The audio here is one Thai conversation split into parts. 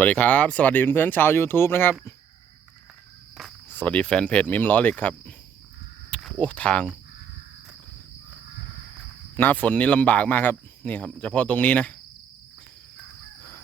วัสดีครับ สวัสดีเพื่อนๆชาว YouTube นะครับ สวัสดีแฟนเพจมิมล้อเหล็กครับ โอ้ทาง หน้าฝนนี่ลำบากมากครับ นี่ครับเฉพาะตรงนี้นะ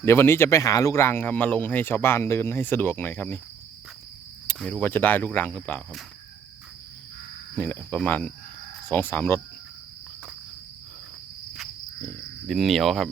เดี๋ยววันนี้จะไปหาลูกรังครับ มาลงให้ชาวบ้านเดินให้สะดวกหน่อยครับนี่ ไม่รู้ว่าจะได้ลูกรังหรือเปล่าครับ นี่แหละประมาณสองสามรถดินเหนียวครับ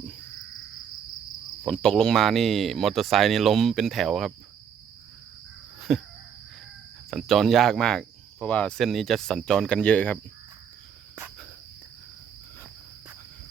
ฝนตกลงมานี่ มอเตอร์ไซค์นี่ล้มเป็นแถวครับ สัญจรยากมาก เพราะว่าเส้นนี้จะสัญจรกันเยอะครับ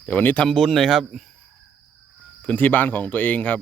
เดี๋ยววันนี้ทำบุญหน่อยครับ พื้นที่บ้านของตัวเองครับ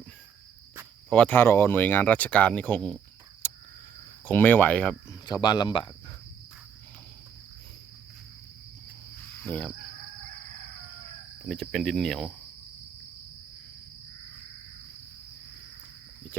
เพราะว่าถ้ารอหน่วยงานราชการนี่คง คงไม่ไหวครับ ชาวบ้านลำบาก นี่ครับตรงนี้จะเป็นดินเหนียว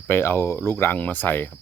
จะไปเอาลูกรังมาใส่ครับ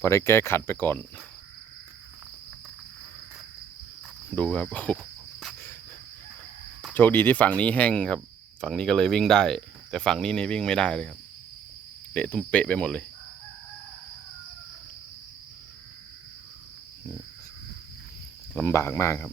พอได้แก้ขัดไปก่อน ดูครับโโชคดีที่ฝั่งนี้แห้งครับ ฝั่งนี้ก็เลยวิ่งได้ แต่ฝั่งนี้นี่วิ่งไม่ได้เลยครับเละตุ้มเปะไปหมดเลยลำบากมากครับ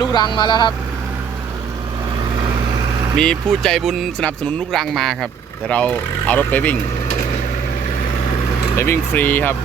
ลูกรังมาแล้วครับ มีผู้ใจบุญสนับสนุนลูกรังมาครับแต่เราเอารถไปวิ่ง ไปวิ่งฟรีครับ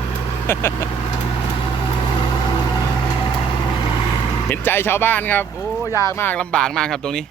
เห็นใจชาวบ้านครับ โอ้ยากมากลำบากมากครับตรงนี้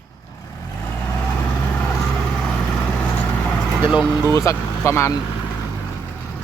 จะลงดูสักประมาณ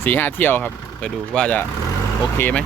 สี่ห้าเที่ยวครับ ไปดูว่าจะโอเคไหม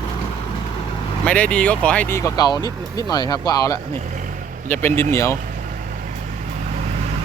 ไม่ได้ดีก็ขอให้ดีกว่าเก่านิดนิดหน่อยครับก็เอาละนี่จะเป็นดินเหนียว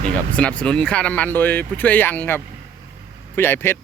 นี่ครับสนับสนุนค่าน้ำมันโดยผู้ช่วยยังครับ ผู้ใหญ่เพชร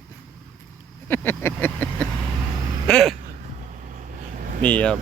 นี่ครับ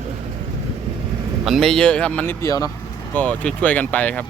มันไม่เยอะครับมันนิดเดียวเนาะก็ช่วยๆกันไปครับ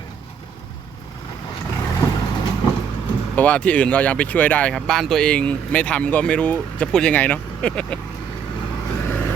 เพราะว่าที่อื่นเรายังไปช่วยได้ครับ บ้านตัวเองไม่ทำก็ไม่รู้จะพูดยังไงเนาะ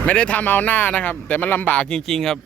ไม่ได้ทำเอาหน้านะครับ แต่มันลำบากจริง ๆครับ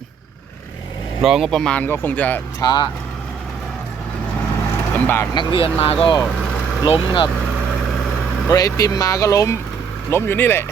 รองบประมาณก็คงจะช้าลำบากนักเรียนมาก็ล้มครับรถไอติมมาก็ล้ม ล้มอยู่นี่แหละ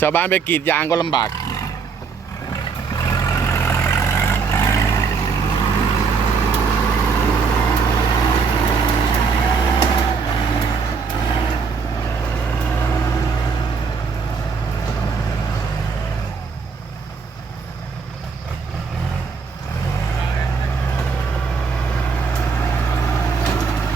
ชาวบ้านไปกรีดยางก็ลำบาก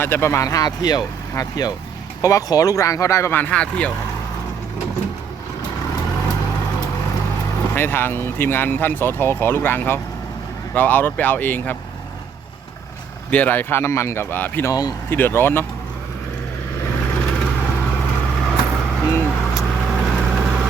น่าจะประมาณห้าเที่ยวห้าเที่ยว เพราะว่าขอลูกรางเขาได้ประมาณห้าเที่ยวครับให้ทางทีมงานท่านสอทอขอลูกรางเขาเราเอารถไปเอาเองครับเรียรายค่าน้ำมันกับพี่น้องที่เดือดร้อนเนาะ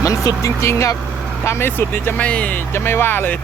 มันสุดจริง ๆ ครับ ถ้าไม่สุดนี่จะไม่จะไม่ว่าเลย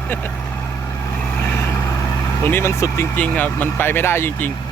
ตรงนี้มันสุดจริง ๆ ครับ มันไปไม่ได้จริง ๆ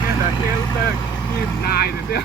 เนี่ย แต่เที่ยวเลิกรีบนายเที่ย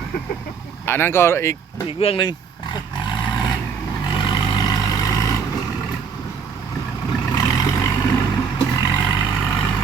อันนั้นก็อีกอีกเรื่องหนึ่ง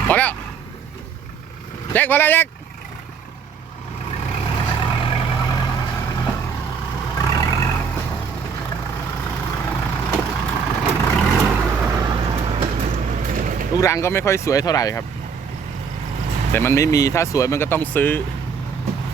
พอแล้วแจ็คพอแล้วแจ็คลูกรังก็ไม่ค่อยสวยเท่าไหร่ครับ แต่มันไม่มีถ้าสวยมันก็ต้องซื้อ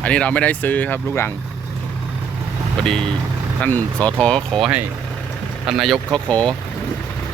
อันนี้เราไม่ได้ซื้อครับลูกรังพอดีท่านสอทอขอให้ ท่านนายกเขาขอ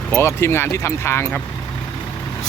ขอกับทีมงานที่ทำทางครับ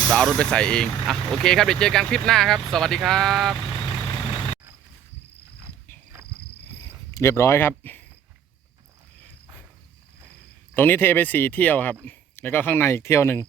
เราเอารถไปใส่เองอะโอเคครับเดี๋ยวเจอกันคลิปหน้าครับ สวัสดีครับ เรียบร้อยครับ ตรงนี้เทไปสี่เที่ยวครับ แล้วก็ข้างในอีกเที่ยวหนึ่ง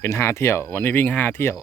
เป็นห้าเที่ยว วันนี้วิ่งห้าเที่ยว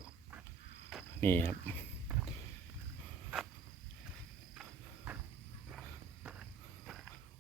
นี่ครับ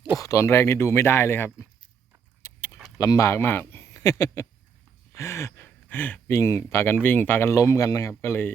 โอ้ตอนแรกนี่ดูไม่ได้เลยครับลำบากมาก วิ่งพากันวิ่งพากันล้มกันนะครับ ก็เลย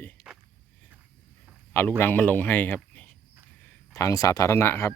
เอาลูกรังมาลงให้ครับ ทางสาธารณะครับ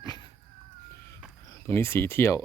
ตรงนี้สีเที่ยว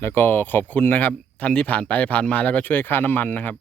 แล้วก็ขอบคุณนะครับ ท่านที่ผ่านไปผ่านมาแล้วก็ช่วยค่าน้ำมันนะครับ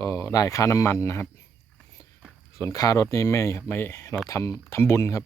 ก็ได้ค่าน้ำมันนะครับ ส่วนค่ารถนี่ไม่ครับไม่เราทำทำบุญครับ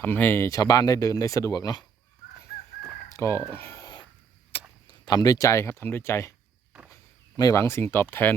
ทำให้ชาวบ้านได้เดินได้สะดวกเนาะก็ทำด้วยใจครับทำด้วยใจ ไม่หวังสิ่งตอบแทน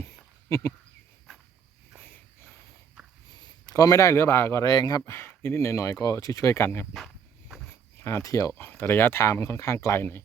ก็ไม่ได้เหลือบาก็แรงครับนิดๆหน่อยๆก็ช่วยๆกันครับ ห้าเที่ยว แต่ระยะทางมันค่อนข้างไกลหน่อย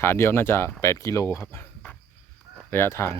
ขาเดียวน่าจะแปดกิโลครับ ระยะทาง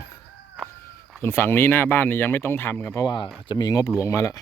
ส่วนฝั่งนี้หน้าบ้านนี่ยังไม่ต้องทำครับเพราะว่าจะมีงบหลวงมาแล้ว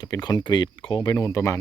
จะเป็นคอนกรีตโค้งไปนู่นประมาณ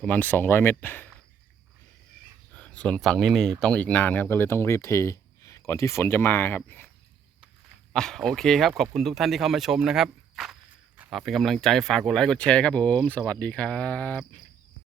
ประมาณสองร้อยเมตร ส่วนฝั่งนี้นี่ต้องอีกนานครับ ก็เลยต้องรีบเท ก่อนที่ฝนจะมาครับอะโอเคครับขอบคุณทุกท่านที่เข้ามาชมนะครับากเป็นกำลังใจฝากกดไลค์กดแชร์ครับผม สวัสดีครับ